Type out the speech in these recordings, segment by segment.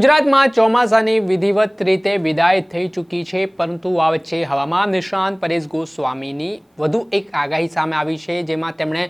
ગુજરાતમાં ચોમાસાની વિધિવત રીતે વિદાય થઈ ચૂકી છે, પરંતુ આ વચ્ચે હવામાન નિષ્ણાંત પરેશ ગોસ્વામીની વધુ એક આગાહી સામે આવી છે, જેમાં તેમણે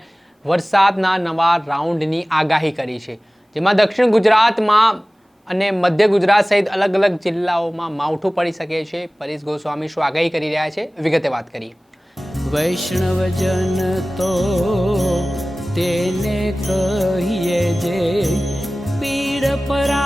વરસાદના નવા રાઉન્ડની આગાહી કરી છે. જેમાં દક્ષિણ ગુજરાતમાં અને મધ્ય ગુજરાત સહિત અલગ અલગ જિલ્લાઓમાં માવઠું પડી શકે છે. પરેશ ગોસ્વામી શું આગાહી કરી રહ્યા છે? વિગતે વાત કરીએ. વૈષ્ણવજન તો તેને કહીએ જે, પીડ પરાઈ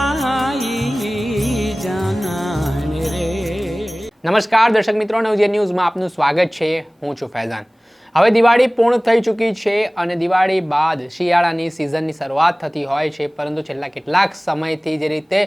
નમસ્કાર દર્શક મિત્રો નવજે ન્યૂઝમાં આપનું સ્વાગત છે. હું છું ફૈઝાન. હવે દિવાળી પૂર્ણ થઈ ચૂકી છે અને દિવાળી બાદ શિયાળાની સિઝનની શરૂઆત થતી હોય છે, પરંતુ છેલ્લા કેટલાક સમયથી જે રીતે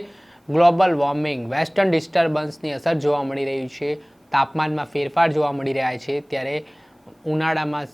ગ્લોબલ વોર્મિંગ, વેસ્ટર્ન ડિસ્ટર્બન્સની અસર જોવા મળી રહી છે, તાપમાનમાં ફેરફાર જોવા મળી રહ્યા છે, ત્યારે ઉનાળામાં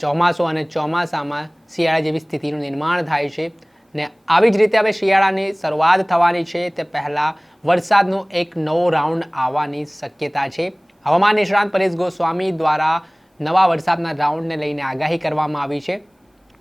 ચોમાસું અને ચોમાસામાં શિયાળા જેવી સ્થિતિનું નિર્માણ થાય છે. ને આવી જ રીતે હવે શિયાળાની શરૂઆત થવાની છે. તે પહેલાં વરસાદનો એક નવો રાઉન્ડ આવવાની શક્યતા છે. હવામાન નિષ્ણાંત પરેશ ગોસ્વામી દ્વારા નવા વરસાદના રાઉન્ડને લઈને આગાહી કરવામાં આવી છે.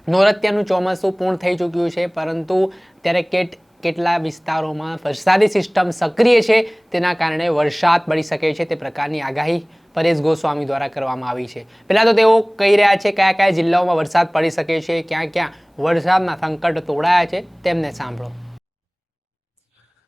નોરત્યાનું ચોમાસું પૂર્ણ થઈ ચૂક્યું છે, પરંતુ ત્યારે કેટ, કેટલા વિસ્તારોમાં વરસાદી સિસ્ટમ સક્રિય છે તેના કારણે વરસાદ પડી શકે છે તે પ્રકારની આગાહી પરેશ ગોસ્વામી દ્વારા કરવામાં આવી છે. પહેલાં તો તેઓ કહી રહ્યા છે કયા કયા જિલ્લાઓમાં વરસાદ પડી શકે છે, ક્યાં ક્યાં વરસાદના સંકટ તોડાયા છે તેમને સાંભળો.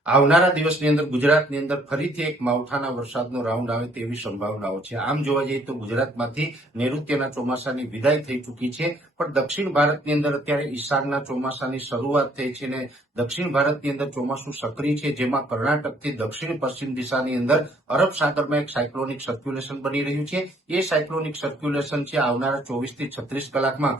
આવનારા દિવસની અંદર, ગુજરાતની અંદર ફરીથી એક માવઠાના વરસાદનો રાઉન્ડ આવે તેવી સંભાવનાઓ છે. આમ જોવા જઈએ તો ગુજરાતમાંથી નૈઋત્યના ચોમાસાની વિદાય થઈ ચૂકી છે, પણ દક્ષિણ ભારતની અંદર અત્યારે ઈશાનના ચોમાસાની શરૂઆત થઈ છે અને દક્ષિણ ભારતની અંદર ચોમાસું સક્રિય છે, જેમાં કર્ણાટકથી દક્ષિણ પશ્ચિમ દિશાની અંદર અરબ સાગરમાં એક સાયક્લોનિક સર્ક્યુલેશન બની રહ્યું છે. એ સાયક્લોનિક સર્ક્યુલેશન છે આવનારા ચોવીસથી છત્રીસ કલાકમાં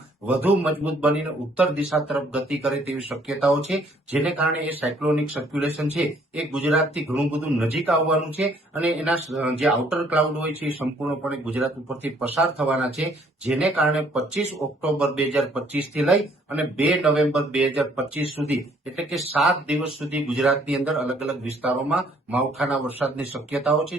વધુ મજબૂત બનીને ઉત્તર દિશા તરફ ગતિ કરે તેવી શક્યતાઓ છે, જેને કારણે એ સાયક્લોનિક સર્ક્યુલેશન છે એ ગુજરાતથી ઘણું બધું નજીક આવવાનું છે અને એના જે આઉટર ક્લાઉડ હોય છે એ સંપૂર્ણપણે ગુજરાત ઉપરથી પસાર થવાના છે, જેને કારણે પચીસ ઓક્ટોબર બે હજાર પચીસથી લઈ અને બે નવેમ્બર બે હજાર પચીસ સુધી, એટલે કે સાત દિવસ સુધી ગુજરાતની અંદર અલગ અલગ વિસ્તારોમાં માવઠાના વરસાદની શક્યતાઓ છે.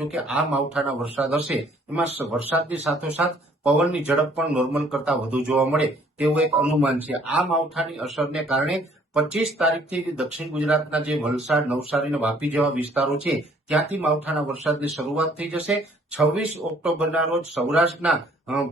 જોકે આ માવઠાના વરસાદ હશે, એમાં વરસાદની સાથોસાથ પવનની ઝડપ પણ નોર્મલ કરતા વધુ જોવા મળે તેવું એક અનુમાન છે. આ માવઠાની અસરને કારણે પચીસ તારીખથી દક્ષિણ ગુજરાતના જે વલસાડ, નવસારી અને વાપી જેવા વિસ્તારો છે, ત્યાંથી માવઠાના વરસાદની શરૂઆત થઈ જશે. છવ્વીસ ઓક્ટોબરના રોજ સૌરાષ્ટ્રના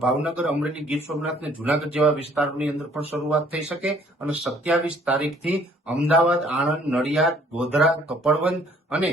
ભાવનગર, અમરેલી, ગીર સોમનાથ અને જુનાગઢ જેવા વિસ્તારોની અંદર પણ શરૂઆત થઈ શકે અને સત્યાવીસ તારીખથી અમદાવાદ, આણંદ, નડિયાદ, ગોધરા, કપડવંજ અને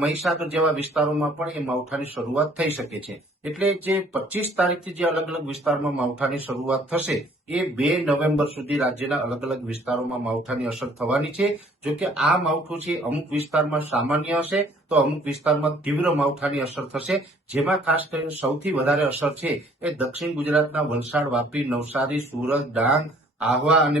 મહીસાગર જેવા વિસ્તારોમાં પણ એ માવઠાની શરૂઆત થઈ શકે છે. એટલે જે પચીસ તારીખથી જે અલગ અલગ વિસ્તારમાં માવઠાની શરૂઆત થશે, એ બે નવેમ્બર સુધી રાજ્યના અલગ અલગ વિસ્તારોમાં માવઠાની અસર થવાની છે. જો કે આ માવઠું છે, અમુક વિસ્તારમાં સામાન્ય હશે, તો અમુક વિસ્તારમાં તીવ્ર માવઠાની અસર થશે. જેમાં ખાસ કરીને સૌથી વધારે અસર છે એ દક્ષિણ ગુજરાતના વલસાડ, વાપી, નવસારી, સુરત, ડાંગ, આહવા અને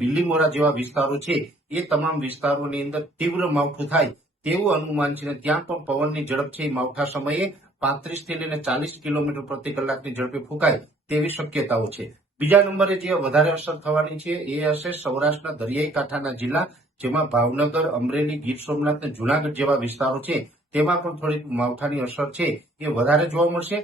બિલ્લીમોરા જેવા વિસ્તારો છે. એ તમામ વિસ્તારોની અંદર તીવ્ર માવઠું થાય તેવું અનુમાન છે ત્યાં પણ પવનની ઝડપ છે માવઠા સમયે. પાંત્રીસથી લઈને ચાલીસ કિલોમીટર પ્રતિ કલાકની ઝડપે ફૂંકાય તેવી શક્યતાઓ છે. બીજા નંબરે જે વધારે અસર થવાની છે એ હશે સૌરાષ્ટ્રના દરિયાઈ કાંઠાના જિલ્લા, જેમાં ભાવનગર, અમરેલી, ગીર સોમનાથ અને જુનાગઢ જેવા વિસ્તારો છે. તેમાં પણ થોડીક માવઠાની અસર છે. એ વધારે જોવા મળશે.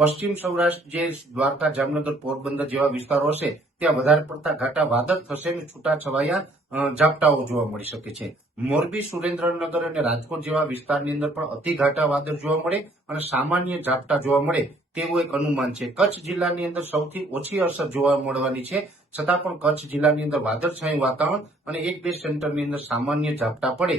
પશ્ચિમ સૌરાષ્ટ્ર, જે દ્વારકા, જામનગર, પોરબંદર જેવા વિસ્તારો હશે, ત્યાં વધારે પડતા ઘાટા વાદળ થશે અને છૂટા છવાયા ઝાપટાઓ જોવા મળી શકે છે. મોરબી, સુરેન્દ્રનગર અને રાજકોટ જેવા વિસ્તારની અંદર પણ અતિ ઘાટા વાદળ જોવા મળે અને સામાન્ય ઝાપટા જોવા મળે તેવું એક અનુમાન છે. કચ્છ જિલ્લાની અંદર સૌથી ઓછી અસર જોવા મળવાની છે. છતાં પણ કચ્છ જિલ્લાની અંદર વાદળછાયું વાતાવરણ અને એક બે સેન્ટરની અંદર સામાન્ય ઝાપટા પડે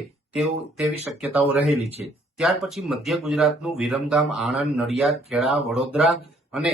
તેવું, તેવી શક્યતાઓ રહેલી છે. ત્યાર પછી મધ્ય ગુજરાતનું વિરમગામ, આણંદ, નડિયાદ, ખેડા, વડોદરા અને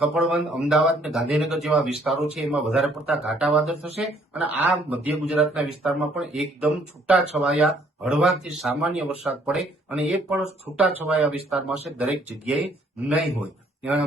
કપડવંદ અમદાવાદ અને ગાંધીનગર જેવા વિસ્તારો છે, એમાં વધારે પડતા ઘાટા વાદળ થશે અને આ મધ્ય ગુજરાતના વિસ્તારમાં પણ એકદમ છૂટા છવાયા હળવાથી સામાન્ય વરસાદ પડે અને એ પણ છૂટા છવાયા વિસ્તારમાં હશે, દરેક જગ્યાએ નહીં હોય.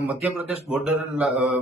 મધ્યપ્રદેશ બોર્ડર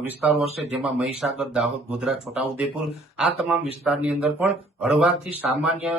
વિસ્તારો હશે, જેમાં મહીસાગર, દાહોદ, ગોધરા, છોટાઉદેપુર, આ તમામ વિસ્તારની અંદર પણ હળવાથી સામાન્ય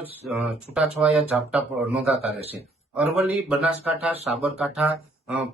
છૂટાછવાયા ઝાપટા નોંધાતા રહેશે. અરવલ્લી, બનાસકાંઠા, સાબરકાંઠા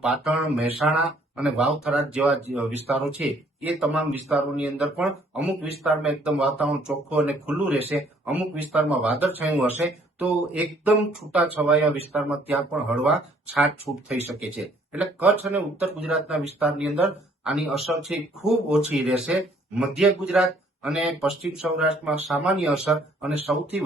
પાટણ, મહેસાણા અને વાવથરા જેવા વિસ્તારો છે. એ તમામ વિસ્તારોની અંદર પણ અમુક વિસ્તારમાં એકદમ વાતાવરણ ચોખ્ખું અને ખુલ્લું રહેશે. અમુક વિસ્તારમાં વાદળછાયું હશે. તો એકદમ છૂટા છવાયા વિસ્તારમાં ત્યાં પણ હળવા છાંટછૂટ થઈ શકે છે. એટલે કચ્છ અને ઉત્તર ગુજરાતના વિસ્તારની અંદર આની અસર છે ખૂબ ઓછી રહેશે. મધ્ય ગુજરાત અને પશ્ચિમ સૌરાષ્ટ્રમાં સામાન્ય અસર અને સૌથી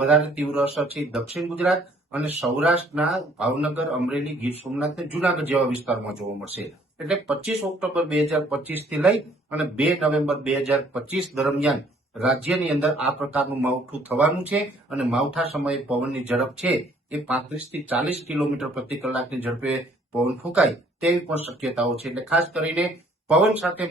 વધારે તીવ્ર અસર છે દક્ષિણ ગુજરાત અને સૌરાષ્ટ્રના ભાવનગર, અમરેલી, ગીર સોમનાથ ને જુનાગઢ જેવા વિસ્તારમાં જોવા મળશે. એટલે પચીસ ઓક્ટોબર બે હજાર પચીસથી લઈ અને બે નવેમ્બર બે હજાર પચીસ દરમિયાન રાજ્યની અંદર આ પ્રકારનું માવઠું થવાનું છે અને માવઠા સમયે પવનની ઝડપ છે એ પાંત્રીસથી ચાલીસ કિલોમીટર પ્રતિ કલાકની ઝડપે પવન ફૂંકાય તેવી પણ શક્યતાઓ છે. એટલે ખાસ કરીને પવન સાથે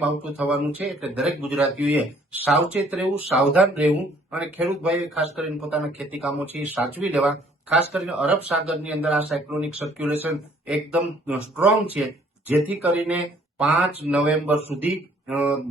માવઠું થવાનું છે એટલે દરેક ગુજરાતીઓએ સાવચેત રહેવું, સાવધાન રહેવું અને ખેડૂત ભાઈએ ખાસ કરીને પોતાના ખેતી કામો છે એ સાચવી લેવા ખાસ કરીને અરબ સાગરની અંદર આ સાયક્લોનિક સર્ક્યુલેશન એકદમ સ્ટ્રોંગ છે, જેથી કરીને પાંચ નવેમ્બર સુધી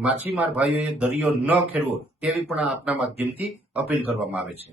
માછીમાર ભાઈઓએ દરિયો ન ખેડવો તેવી પણ આપના માધ્યમથી અપીલ કરવામાં આવે છે.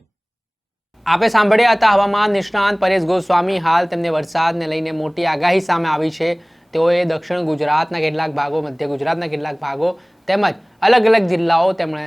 આપે સાંભળ્યા હતા હવામાન નિષ્ણાંત પરેશ ગોસ્વામી હાલ તેમને વરસાદને લઈને મોટી આગાહી સામે આવી છે. તેઓએ દક્ષિણ ગુજરાતના કેટલાક ભાગો, મધ્ય ગુજરાતના કેટલાક ભાગો તેમજ અલગ અલગ જિલ્લાઓ તેમણે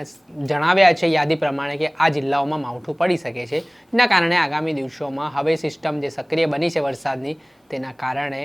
જણાવ્યા છે યાદી પ્રમાણે કે આ જિલ્લાઓમાં માવઠું પડી શકે છે. જેના કારણે આગામી દિવસોમાં હવે સિસ્ટમ જે સક્રિય બની છે વરસાદની, તેના કારણે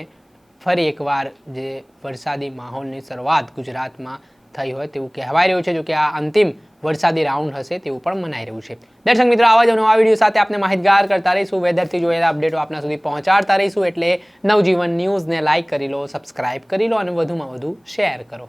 ફરી એકવાર જે વરસાદી માહોલની શરૂઆત ગુજરાતમાં થઈ હોય તેવું કહેવાય રહ્યું છે, જો કે આ અંતિમ વરસાદી રાઉન્ડ હશે તેવું પણ મનાઈ રહ્યું છે. દર્શક મિત્રો, આવા જ નવા વીડિયો સાથે આપણે માહિતગાર કરતા રહીશું. વેધરથી જોયેલા અપડેટો આપના સુધી પહોંચાડતા રહીશું. એટલે નવજીવન ન્યૂઝને લાઇક કરી લો સબસ્ક્રાઇબ કરી લો અને વધુમાં વધુ શેર કરો.